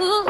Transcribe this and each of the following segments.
Ooh,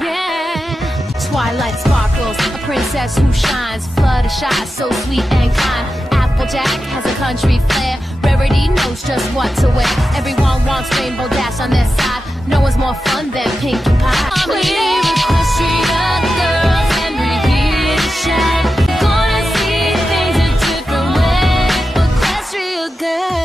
yeah. Twilight sparkles, a princess who shines. Fluttershy, so sweet and kind. Applejack has a country flair. Rarity knows just what to wear. Everyone wants Rainbow Dash on their side. No one's more fun than Pinkie Pie. Clear equestria girls and we're here to shine. Gonna see things a different way. Equestria girls.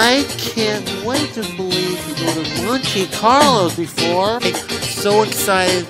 I can't wait to believe we go to Monte Carlo before. I'm so excited.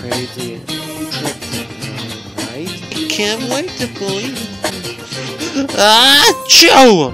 Crazy trip, right? I can't wait to believe. Ah, Joe!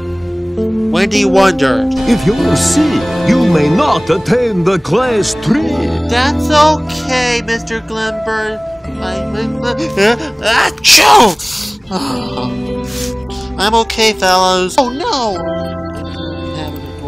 Wendy wondered. If you sick, you may not attend the class trip. That's okay, Mr. Glenberg. I'm. Ah, Joe! I'm okay, fellows. Oh no!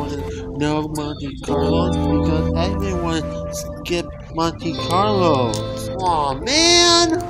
To no Monte Carlo because everyone skipped Monte Carlo. Aw, man!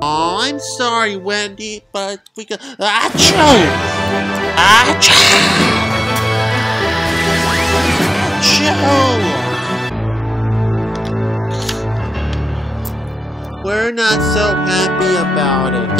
Aw, I'm sorry, Wendy, but we got. Ah, achoo! Ah, achoo! We're not so happy about it.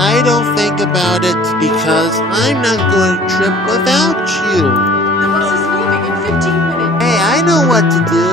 I don't think about it because I'm not going to trip without you. The bus is leaving in 15 minutes. Hey, I know what to do.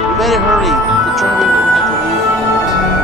You better hurry. The driver will have to leave.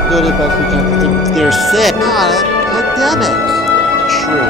Go to the bus because they're sick. Not a pandemic. True.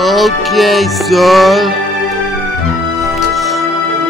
Okay, sir.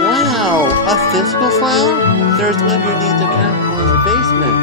Wow, a physical flower? There's underneath the chemical in the basement.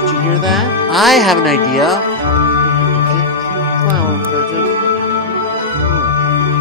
Did you hear that? I have an idea. Flower.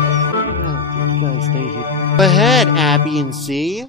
Hmm. Yeah, you guys stay here. Go ahead, Abby and C.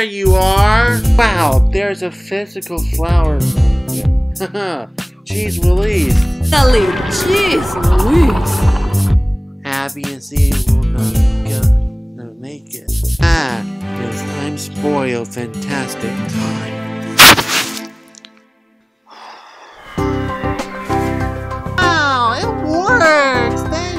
there you are. Wow, there's a physical flower. Jeez Louise. Ellie, jeez Louise. Abby and Z will not gonna make it. Ah, because I'm spoiled fantastic time.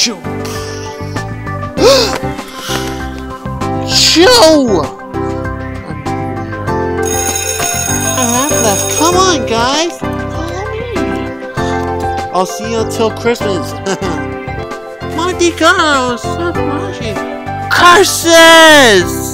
Joe! left. Come on, guys. I'll see you until Christmas. Monte Carlo, stop watching. Curses!